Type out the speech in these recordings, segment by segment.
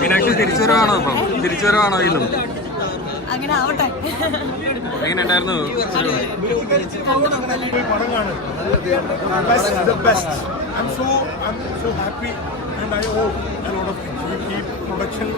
മീനാക്ഷി തിരിച്ചുവരവാണോ ഇപ്പം? തിരിച്ചുവരവാണോ ഇന്നും അങ്ങനെ ആവട്ടെ. എങ്ങനെ ഉണ്ടായിരുന്നു പോയി പടം കാണും best I'm so I'm so happy and I hope a lot of things ഈ പ്രൊഡക്ഷൻ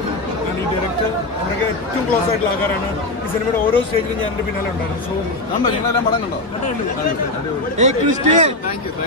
ആൻഡ് ഈ ഡയറക്ടർ അവരൊക്കെ ഏറ്റവും ക്ലോസ് ആയിട്ടുള്ള ആൾക്കാരാണ്. ഈ സിനിമയുടെ ഓരോ സ്റ്റേജിലും ഞാൻ പിന്നാലെ ഉണ്ടായിരുന്നു. So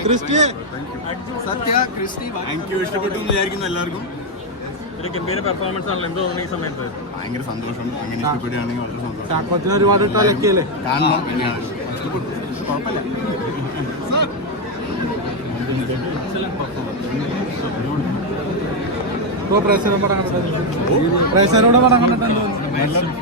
Christy Sathya Christy thank you ഇഷ്ടപ്പെട്ടു എന്ന് വിചാരിക്കുന്നു എല്ലാവർക്കും. ഒരു ഗംഭീര പെർഫോമൻസ് ആണല്ലോ. എന്ത് തോന്നുന്നു ഈ സമയത്ത്? ഭയങ്കര സന്തോഷം. അങ്ങനെ ഇഷ്ടപ്പെടുകയാണെങ്കിൽ വളരെ സന്തോഷം. ഒരുപാട് കാണണം പ്രേക്ഷകരോട് പടം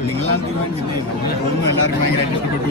നിങ്ങളാണ് തീരുമാനിക്കുന്നത് തോന്നുന്നു എല്ലാവർക്കും ഭയങ്കരമായിട്ട് ഇഷ്ടപ്പെട്ടു.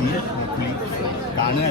കാണുക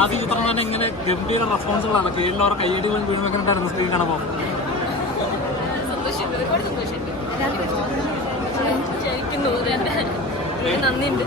ആദ്യ ചിത്രം തന്നെ ഇങ്ങനെ ഗംഭീര റെസ്പോൺസുകളാണ് കീഴിലവർ കയ്യടികളും വീഴും എങ്ങനെ ഉണ്ടായിരുന്നു സ്ക്രീൻ കാണുമ്പോൾ ഒരുപാട് സന്തോഷമുണ്ട്. ജയിക്കുന്നു. തന്നെ നന്ദിയുണ്ട്.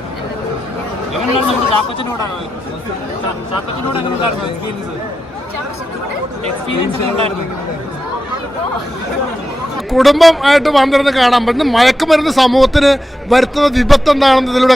കുടുംബം ആയിട്ട് വന്നിരുന്ന് കാണാൻ പറ്റുന്ന മയക്കുമരുന്ന് സമൂഹത്തിന് വരുത്തുന്ന വിപത്ത് എന്താണെന്ന് ഇതിലൂടെ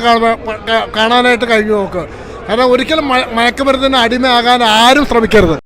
കാണാനായിട്ട് കഴിഞ്ഞു നോക്ക് കാരണം ഒരിക്കലും മയ- മയക്കുമരുന്നിന് അടിമയാകാൻ ആരും ശ്രമിക്കരുത്.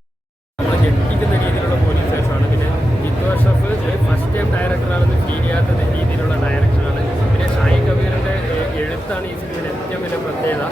ഡയറക്ടറാണെന്ന് ഫീൽ ചെയ്യാത്ത രീതിയിലുള്ള ഡയറക്ടറാണ് പിന്നെ ഷായി കബീറിന്റെ എഴുത്താണ് ഈ സിനിമയിൽ ഏറ്റവും വലിയ പ്രത്യേകത.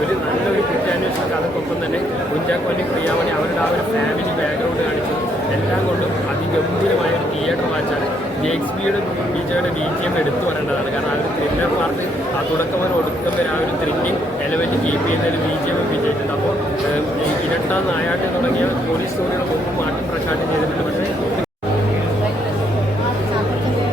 ഒരു നല്ലൊരു കുറ്റാന്വേഷണ കഥക്കൊപ്പം തന്നെ കുഞ്ചാക്കോലി പ്രിയാമണി അവരുടെ ആ ഒരു ഫാമിലി ബാക്ക്ഗ്രൗണ്ട് കാണിച്ചു. എല്ലാം കൊണ്ടും അതിഗംഭീരമായ ഒരു തിയേറ്റർ വാച്ചാണ് ജേക്സ്ബിയുടെ ബീജയുടെ ബി ജി എം എടുത്തു വരേണ്ടതാണ് കാരണം ആ ഒരു ത്രില്ലർ പാർട്ട് ആ തുടക്കം വരെ ഒടുക്കം വരെ ആ ഒരു ത്രില്ലിംഗ് എലമെന്റ് കീപ്പ് ചെയ്യുന്ന ഒരു ബി ജി എം വിജയിച്ചിട്ടുണ്ട്. അപ്പോൾ ഇരട്ടാം ഇരട്ട നായാട്ട് തുടങ്ങിയ പോലീസ് സ്റ്റോറിയുടെ മുമ്പ് മാറ്റി പ്രഖ്യാപനം ചെയ്തിട്ടുണ്ട്. പക്ഷേ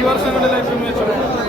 ഈ വർഷങ്ങളിലെ ഏറ്റവും മികച്ച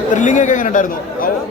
ത്രില്ലിംഗ് ഒക്കെ എങ്ങനെ ഉണ്ടായിരുന്നു?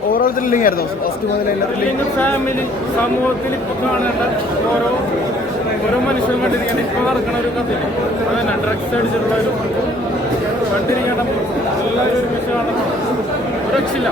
ഓവറോൾ ത്രില്ലിംഗ് ആയിരുന്നു? ഫസ്റ്റ് മുതൽ ത്രില്ലിംഗ് ഫാമിലി സമൂഹത്തിൽ ഇപ്പൊ കാണേണ്ട ഓരോ ഓരോ മനുഷ്യൻ കണ്ടിരിക്കേണ്ട ഇപ്പൊ നടക്കണ ഒരു കഥ അതന്നെ ഡ്രഗ്സ് അടിച്ചിട്ടുള്ളവരും കണ്ടിരിക്കേണ്ട എല്ലാവരും ഒരുമിച്ച് കാണണം. ഒരു രക്ഷയില്ല.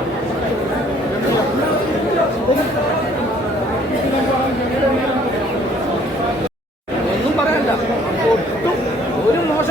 ഒന്നും പറയാനില്ല ഒട്ടും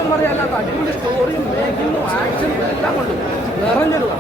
മോശം പറയാനില്ല അടിപൊളി സ്റ്റോറിയും മേക്കിങ്ങും ആക്ഷനും എല്ലാം കൊണ്ട് നിറഞ്ഞിടുക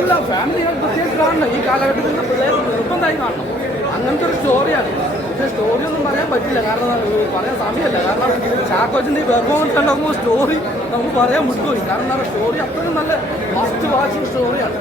എല്ലാ ഫാമിലികൾ പ്രത്യേകിച്ച് കാണണം. ഈ കാലഘട്ടത്തിൽ പിള്ളേർ നിർബന്ധമായി കാണണം. അങ്ങനത്തെ ഒരു സ്റ്റോറിയാണ് പക്ഷേ സ്റ്റോറി ഒന്നും പറയാൻ പറ്റില്ല. കാരണം പറയാൻ സമയമല്ല. കാരണം ചാക്കോച്ചിന്റെ ഈ പെർഫോമൻസ് കണ്ടുമ്പോൾ സ്റ്റോറി നമുക്ക് പറയാൻ വിട്ടുപോയി. കാരണം നമ്മുടെ സ്റ്റോറി അത്രയും നല്ല മസ്റ്റ് വാച്ചിങ് സ്റ്റോറിയാണ്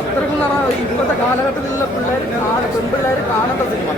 അത്രയ്ക്കും പറഞ്ഞാൽ ഇപ്പോഴത്തെ കാലഘട്ടത്തിലുള്ള പിള്ളേർ കാണ പെൺപിള്ളേർ കാണേണ്ട സിനിമ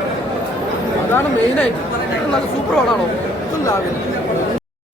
അതാണ് മെയിനായിട്ട് നല്ല സൂപ്പർ പടമാണോ? ഒന്നും ലാഭില്ല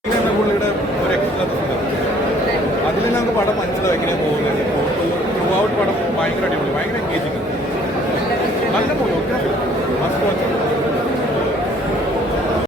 എന്ന പുള്ളിയുടെ ഒരു എക്സ്ട്രാ അതിൽ നമുക്ക് പടം മനസ്സിലാക്കിയാൽ പോകുന്നത്. ത്രൂ ഔട്ട് പടം ഭയങ്കര അടിപൊളി. ഭയങ്കര